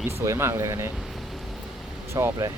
สีสวยมากเลยคันนี้ ชอบเลย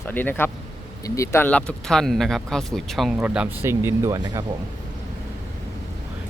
สวัสดีนะครับยินดีต้อนรับทุกท่านนะครับ เข้าสู่ช่องรถดำซิ่งดินด่วนนะครับผม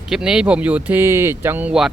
คลิปนี้ผมอยู่ที่จังหวัด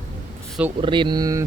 สุรินทร์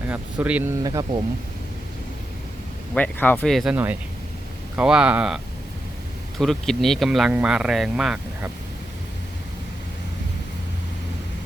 นะครับ สุรินทร์นะครับผม แวะคาเฟ่ซะหน่อย เขาว่าธุรกิจนี้กำลังมาแรงมากนะครับ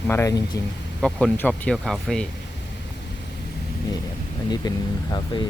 มาแรงจริงๆ เพราะคนชอบเที่ยวคาเฟ่ นี่ครับอันนี้เป็นคาเฟ่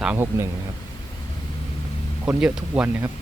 สามหกหนึ่งครับ คนเยอะทุกวันนะครับ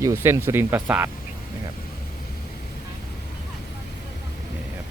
อยู่เส้นสุรินทร์ปราสาทนะครับนี่ครับ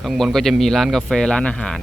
ข้างบนก็จะมีร้านกาแฟร้านอาหาร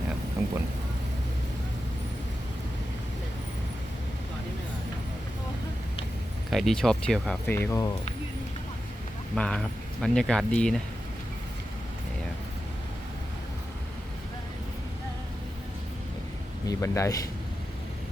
นะครับข้างบน ใค รที่ชอบเที่ยวคาเฟ่ก็มาครับบรรยากาศดีนะมีบันได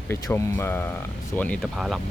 ไปชมสวนอินทผลัม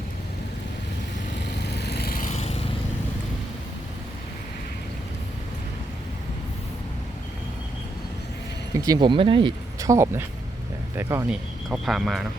จริงๆผมไม่ได้ชอบนะ แต่ก็นี่เขาพามาเนาะ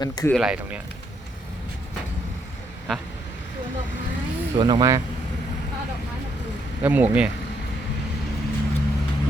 มันคืออะไรตรงเนี้ยสวนดอกไม้สวนออกมาเอาดอกไม้มาปลูกแล้วหมวกเนี่ย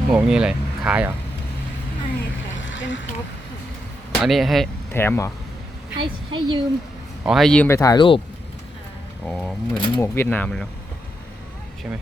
หมวกนี่อะไรขายเหรอไม่ค่ะเป็นครอบอันนี้ให้แถมเหรอให้ให้ยืมอ๋อให้ยืมไปถ่ายรูปอ๋อเหมือนหมวกเวียดนามเลยเนาะใช่ไหม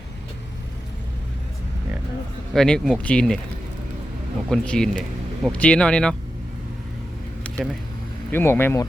เนี่ยเออนี่หมวกจีนดิหมวกคนจีนดิหมวกจีนเนาะนี่เนาะใช่ไหม หรือหมวกแม่มด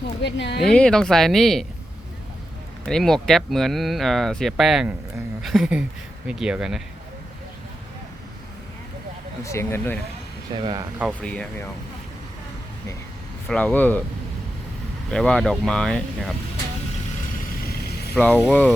หมวกเวียดนามนี่ต้องใส่นี่ อันนี้หมวกแก๊ปเหมือนเออเสียแป้งเออไม่เกี่ยวกันนะต้องเสียเงินด้วยนะไม่ใช่ว่าเข้าฟรีนะพี่น้อง นี่ flower แปลว่าดอกไม้นะครับ flower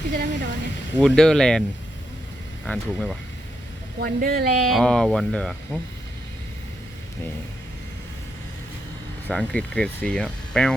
พี่จะได้ไม่โดนไง wonderland อ่านถูกไหมวะวันเดอร์แลนอ๋ด์อ wonder โอ้ นี่ภาษาอังกฤษเกรดสีนะแป้ว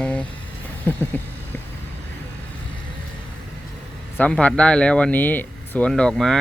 สัมผัสได้แล้ววันนี้สวนดอกไม้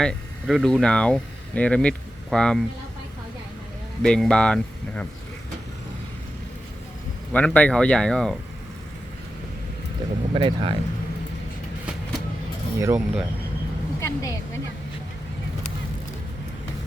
ฤดูหนาวเนรมิตความเบ่งบานนะครับ วันนั้นไปเขาใหญ่ก็ แต่ผมก็ไม่ได้ถ่าย มีร่มด้วย กันแดดไว้เนี่ย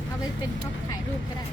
เอาไปเป็นพ็อปถ่ายรูปก็ได้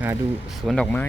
หาดูสวนดอกไม้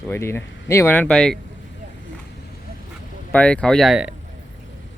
สวยดีนะ นี่วันนั้นไป ไปเขาใหญ่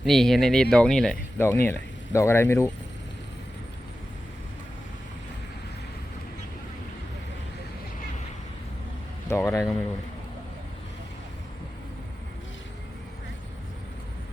นี่เห็นในนี่ดอกนี่แหละ ดอกนี่แหละ ดอกอะไรไม่รู้ ดอกอะไรก็ไม่รู้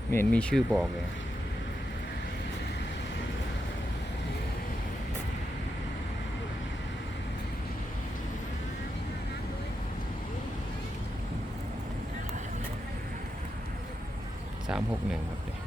ไม่เห็นมีชื่อบอกเลย สามหกหนึ่งครับเนี่ย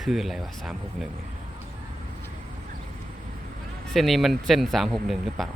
คืออะไรวะสามหกหนึ่งเส้นนี้มันเส้นสามหกหนึ่งหรือเปล่า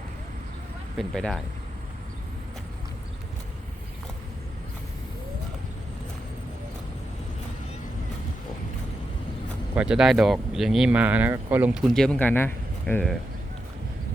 เป็นไปได้กว่าจะได้ดอกอย่างนี้มานะก็ลงทุนเยอะเหมือนกันนะ เออ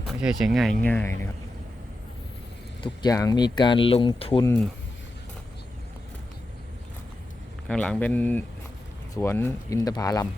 ไม่ใช่จะง่ายง่ายนะครับ ทุกอย่างมีการลงทุน ข้างหลังเป็นสวนอินทผลัม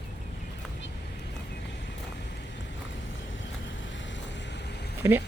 แค่นี้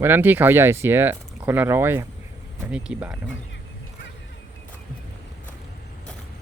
วันนั้นที่เขาใหญ่เสียคนละร้อยอันนี้กี่บาทนะ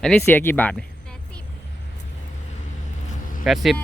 อันนี้เสียกี่บาทเนี่ยแปดสิบแปดสิบ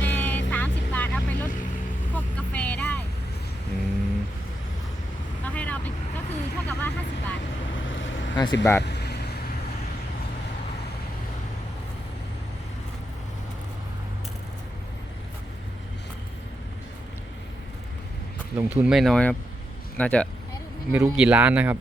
แต่สามสิบบาทเอาไปลดพวกกาแฟได้ อืม เราให้เราไปก็คือเท่ากับว่าห้าสิบบาท ห้าสิบบาท ลงทุนไม่น้อยครับ น่าจะถ่ายรูปไม่รู้กี่ล้านนะครับ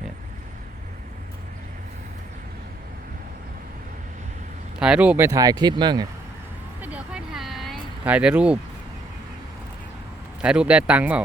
เนี่ยถ่ายรูปไม่ถ่ายคลิปมั่งอะก็เดี๋ยวค่อยถ่ายถ่ายแต่รูป ถ่ายรูปได้ตังค์เปล่า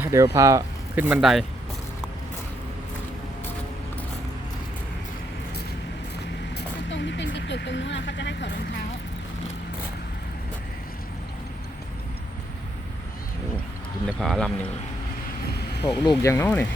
ปเดี๋ยวพาขึ้นบันได ตรงที่เป็นกระจกตรงนู้นอะเขาจะให้ถอดรองเท้า โอ้กินในผาลำนี้พวกลูกยังน้อเนี่ย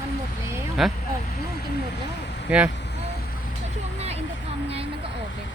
มันหมดแล้วฮะ ออกลูกจนหมดแล้วเนี่ย เออก็ช่วงหน้าอินเตอร์คอมไงมันก็ออกเลย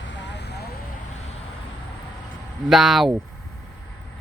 ดาว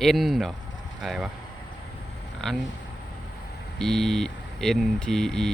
เอ็นเหรอ อะไรวะ อัน E N T E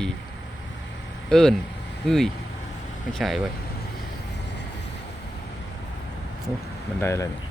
เอิญเฮ้ย ไม่ใช่เว้ยโอ้บันไดอะไรเนี่ย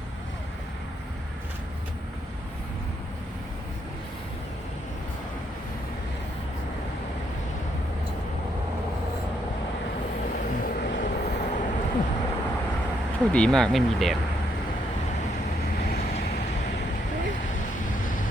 โชคดีมากไม่มีแดด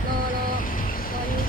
รอรอรออยู่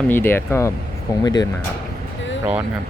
ถ้ามีแดดก็คงไม่เดินมาครับ ร้อนครับ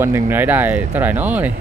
วันหนึ่งรายได้เท่าไหร่เนาะนี่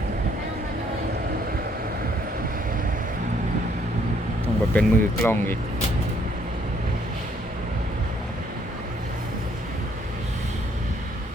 ต้องแบบเป็นมือกล้องอีก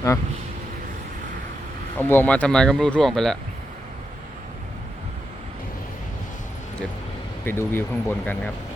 เอาเอาบวกมาทำไมก็ไม่รู้ร่วงไปแล้วเดี๋ยวไปดูวิวข้างบนกันครับ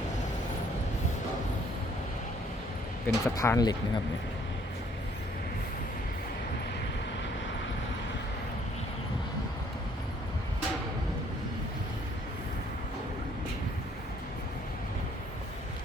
เป็นสะพานเหล็กนะครับเนี่ย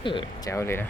เออแจ๋วเลยนะ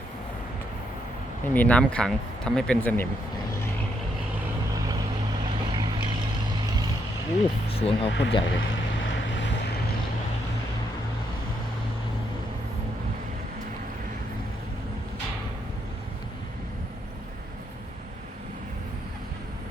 ไม่มีน้ำขังทำให้เป็นสนิมอู้สวนเขาโคตรใหญ่เลย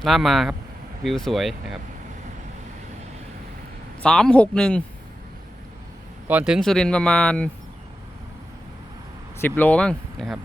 หน้ามาครับ วิวสวยนะครับสามหกหนึ่งก่อนถึงสุรินประมาณสิบโลมั้งนะครับ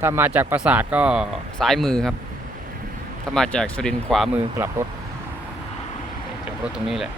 ถ้ามาจากปราสาทก็ซ้ายมือครับ ถ้ามาจากสุรินขวามือกลับรถกลับรถตรงนี้แหละ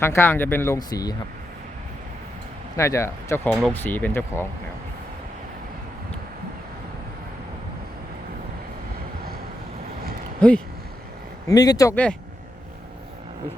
ข้างๆจะเป็นโรงสีครับ น่าจะเจ้าของโรงสีเป็นเจ้าของนะครับเฮ้ย มีกระจกด้วยอุ๊ย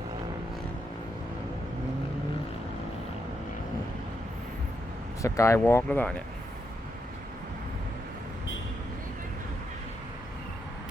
สกายวอล์กหรือเปล่าเนี่ย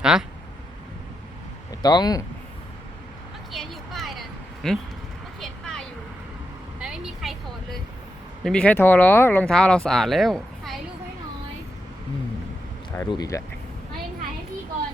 ฮะ ไม่ต้องเขาเขียนอยู่ป้ายนะ หึ เขาเขียนป้ายอยู่ แต่ไม่มีใครถอดเลย ไม่มีใครทอหรอกรองเท้าเราสะอาดแล้วถ่ายรูปให้หน่อยอืมถ่ายรูปอีกแล้วมาเองถ่ายให้พี่ก่อน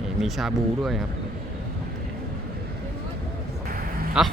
นี่มีชาบูด้วยครับเอา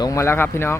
ลงมาแล้วครับพี่น้อง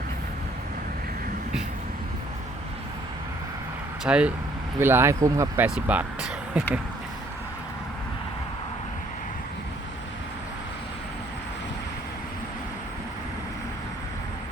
ใช้เวลาให้คุ้มครับ 80 บาท ท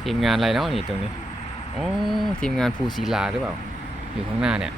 ีมงานอะไรเนาะนี่ตรงนี้อ๋อทีมงานภูศิลาหรือเปล่า อยู่ข้างหน้าเนี่ย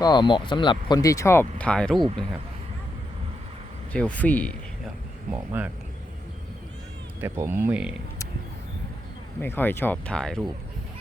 ก็เหมาะสำหรับคนที่ชอบถ่ายรูปนะครับเซลฟี่เหมาะมาก แต่ผมไม่ ไม่ค่อยชอบถ่ายรูป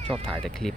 ชอบถ่ายแต่คลิป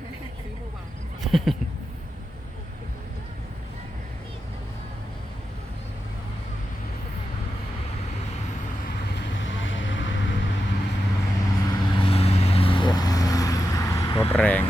รถแรง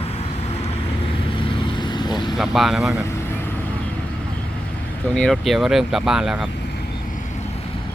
โอ้กลับบ้านแล้วบ้างนะช่วงนี้รถเกียวก็เริ่มกลับบ้านแล้วครับ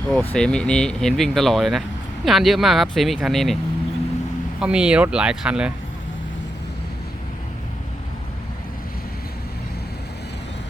โอ้เซมินี้เห็นวิ่งตลอดเลยนะ งานเยอะมากครับเซมิคันนี้นี่เขามีรถหลายคันเลย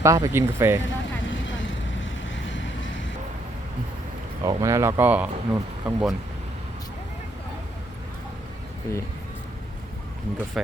ป้าไปกินกาแฟ ออกมาแล้วเราก็นู่นข้างบนที่กินกาแฟ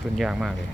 ขึ้นยากมากเลย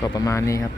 ก็ประมาณนี้ครับ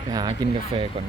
ไปหากินกาแฟก่อน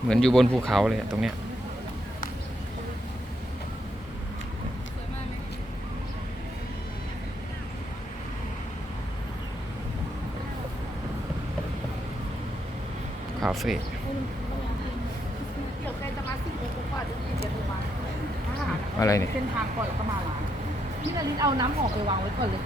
เหมือนอยู่บนภูเขาเลยตรงเนี้ยคาเฟ่ เดี๋ยวแกจะมาสิบโมงกว่าจะยี่สิบโมงมา อาหารอะไรเนี่ยเส้นทางก่อนแล้วก็มาร้านพี่นารินเอาน้ำออกไปวางไว้ก่อนเลย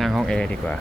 นั่งห้องแอร์ดีกว่า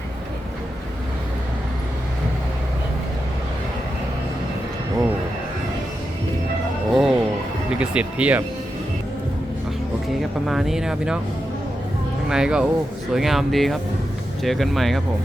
โอ้โอ้ลิขสิทธิ์เพียบอะโอเคครับประมาณนี้นะครับพี่น้องข้างในก็โอ้สวยงามดีครับ เจอกันใหม่ครับผม